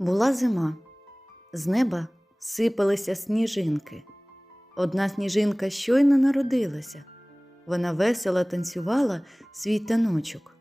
Була зима. З неба сипалися сніжинки. Одна сніжинка щойно народилася. Вона весело танцювала свій таночок.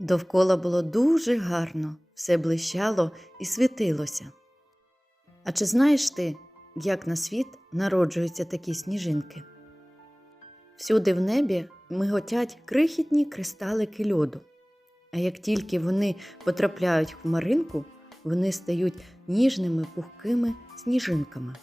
Довкола було дуже гарно, все блищало і світилося. А чи знаєш ти, як на світ народжуються такі сніжинки? Всюди в небі миготять крихітні кристалики льоду. А як тільки вони потрапляють в хмаринку, вони стають ніжними пухкими сніжинками.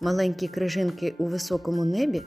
Маленькі крижинки у високому небі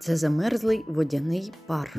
це замерзлий водяний пар.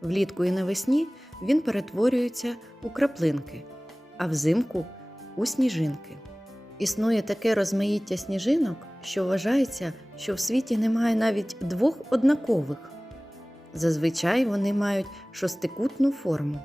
Влітку і навесні він перетворюється у краплинки, а взимку у сніжинки. Існує таке розмаїття сніжинок, що вважається, що в світі немає навіть двох однакових. Зазвичай вони мають шостикутну форму.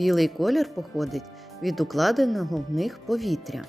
Білий колір походить від укладеного в них повітря.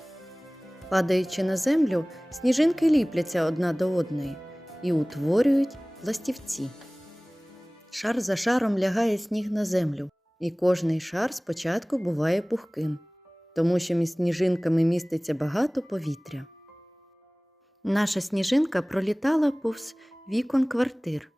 Падаючи на землю, сніжинки ліпляться одна до одної і утворюють пластівці. Шар за шаром лягає сніг на землю, і кожний шар спочатку буває пухким, тому що між сніжинками міститься багато повітря. Наша сніжинка пролітала повз вікон квартир.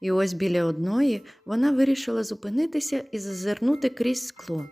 І ось біля одної вона вирішила зупинитися і зазирнути крізь скло.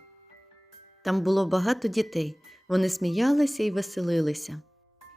Там було багато дітей, вони сміялися і веселилися,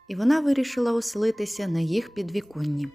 і вона вирішила оселитися на їх підвіконні.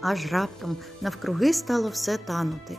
Аж раптом навкруги стало все танути.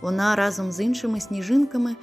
Вона разом з іншими сніжинками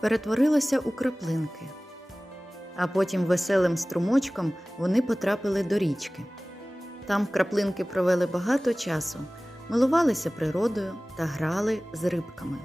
перетворилася у краплинки. А потім веселим струмочком вони потрапили до річки. Там краплинки провели багато часу, милувалися природою та грали з рибками.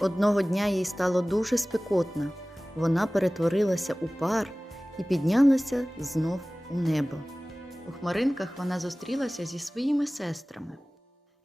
Одного дня їй стало дуже спекотно. Вона перетворилася у пар і піднялася знов у небо. У хмаринках вона зустрілася зі своїми сестрами,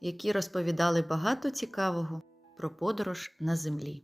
які розповідали багато цікавого про подорож на землі.